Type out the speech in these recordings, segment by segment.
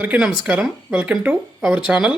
అందరికీ నమస్కారం. Welcome to our channel.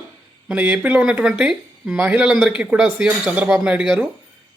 మన ఏపీలో ఉన్నటువంటి మహిళలందరికీ కూడా సీఎం చంద్రబాబు నాయుడు గారు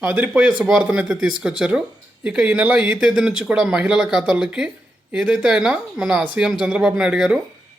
అదిరిపోయే శుభవార్తనైతే తీసుకొచ్చారు. ఇక ఈ నెల ఈ తేదీ నుంచి కూడా మహిళల ఖాతాల్లోకి ఏదైతే అయినా మన సీఎం చంద్రబాబు నాయుడు గారు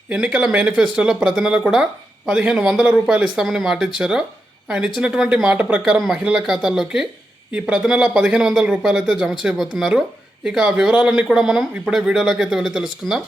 ఎన్నికల మేనిఫెస్టోలో ప్రతి నెల కూడా పదిహేను వందల రూపాయలు ఇస్తామని మాట ఇచ్చారు ఆయన ఇచ్చినటువంటి మాట ప్రకారం మహిళల ఖాతాల్లోకి ఈ ప్రతి నెల పదిహేను వందల రూపాయలు అయితే జమ చేయబోతున్నారు. ఇక ఆ వివరాలన్నీ కూడా మనం ఇప్పుడే వీడియోలోకి అయితే వెళ్ళి తెలుసుకుందాం.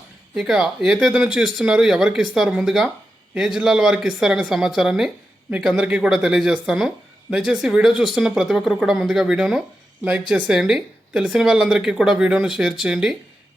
ఇక ఏ తేదీ నుంచి ఇస్తున్నారు ఎవరికి ఇస్తారు ముందుగా ఏ జిల్లాల వారికి ఇస్తారనే సమాచారాన్ని మీకు అందరికీ కూడా తెలియజేస్తాను. దయచేసి వీడియో చూస్తున్న ప్రతి ఒక్కరు కూడా ముందుగా వీడియోను లైక్ చేసేయండి. తెలిసిన వాళ్ళందరికీ కూడా వీడియోను షేర్ చేయండి.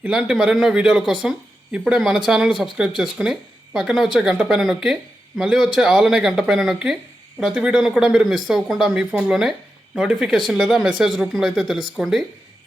ఇలాంటి మరెన్నో వీడియోల కోసం ఇప్పుడే మన ఛానల్ సబ్స్క్రైబ్ చేసుకుని పక్కన వచ్చే గంట పైన నొక్కి మళ్ళీ వచ్చే ఆల్ అనే గంట పైన నొక్కి ప్రతి వీడియోను కూడా మీరు మిస్ అవ్వకుండా మీ ఫోన్లోనే నోటిఫికేషన్ లేదా మెసేజ్ రూపంలో అయితే తెలుసుకోండి.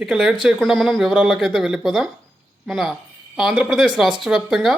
ఇక లేట్ చేయకుండా మనం వివరాల్లోకి అయితే వెళ్ళిపోదాం. మన ఆంధ్రప్రదేశ్ రాష్ట్ర వ్యాప్తంగా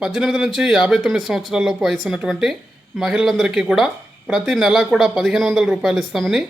పద్దెనిమిది నుంచి యాభై తొమ్మిది సంవత్సరాలలోపు వయసున్నటువంటి మహిళలందరికీ కూడా ప్రతి నెల కూడా పదిహేను వందల రూపాయలు ఇస్తామని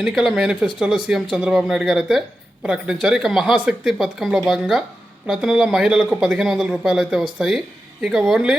ఎన్నికల మేనిఫెస్టోలో సీఎం చంద్రబాబు నాయుడు గారు అయితే ప్రకటించారు. ఇక మహాశక్తి పథకంలో భాగంగా ప్రతి నెల మహిళలకు పదిహేను వందల రూపాయలు అయితే వస్తాయి. ఇక ఓన్లీ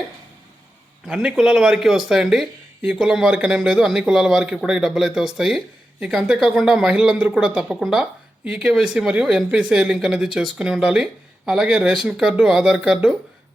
అన్ని కులాల వారికి వస్తాయండి. ఈ కులం వారికి అనేం లేదు. అన్ని కులాల వారికి కూడా ఈ డబ్బులు అయితే వస్తాయి. ఇక అంతేకాకుండా మహిళలందరూ కూడా తప్పకుండా ఈకేవైసీ మరియు ఎన్పిసిఐ లింక్ అనేది చేసుకుని ఉండాలి. అలాగే ration card Aadhaar card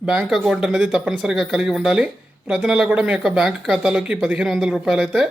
bank account అనేది తప్పనిసరిగా కలిగి ఉండాలి. ప్రతి నెల కూడా మీ యొక్క బ్యాంక్ ఖాతాలోకి పదిహేను వందల రూపాయలు అయితే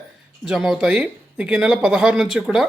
జమ అవుతాయి. ఇక ఈ నెల పదహారు నుంచి కూడా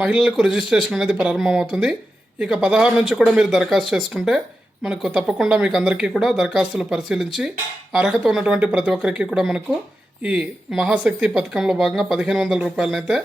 మహిళలకు రిజిస్ట్రేషన్ అనేది ప్రారంభమవుతుంది. ఇక పదహారు నుంచి కూడా మీరు దరఖాస్తు చేసుకుంటే మనకు తప్పకుండా మీకు అందరికీ కూడా దరఖాస్తులు పరిశీలించి అర్హత ఉన్నటువంటి ప్రతి ఒక్కరికి కూడా మనకు ఈ మహాశక్తి పథకంలో భాగంగా పదిహేను వందల రూపాయలనైతే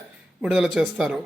విడుదల చేస్తారు.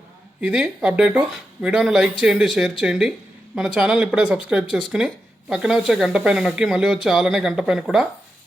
ఇది అప్డేటు. వీడియోను లైక్ చేయండి షేర్ చేయండి. మన ఛానల్ని ఇప్పుడే సబ్స్క్రైబ్ చేసుకుని పక్కన వచ్చే గంట పైన నొక్కి మళ్ళీ వచ్చే ఆలనే గంట పైన కూడా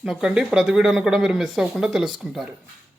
నొక్కండి. ప్రతి వీడియోను కూడా మీరు మిస్ అవ్వకుండా తెలుసుకుంటారు.